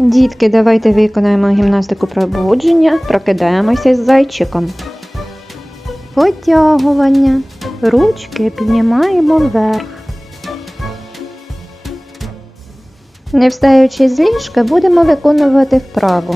Дітки, давайте виконаємо гімнастику пробудження, прокидаємося з зайчиком. Потягування. Ручки піднімаємо вверх. Не встаючи з ліжка, будемо виконувати вправу.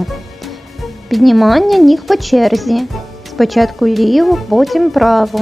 Піднімання ніг по черзі. Спочатку ліву, потім праву.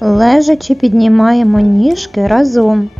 Лежачи піднімаємо ніжки разом.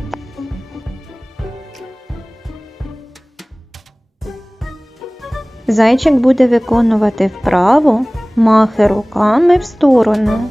Зайчик буде виконувати вправу махи руками в сторону.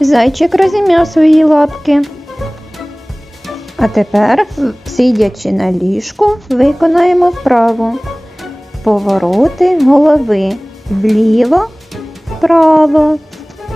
Зайчик розім'яв свої лапки. А тепер, сидячи на ліжку, виконаємо вправу. Повороти голови вліво, вправо,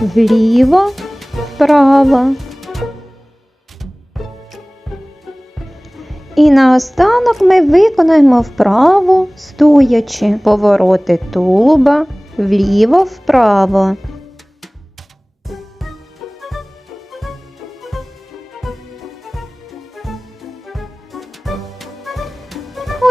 вліво, вправо. І наостанок ми виконаємо вправу, стоячи повороти тулуба вліво, вправо.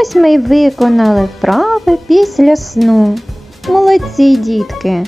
Ось ми й виконали вправи після сну. Молодці, дітки!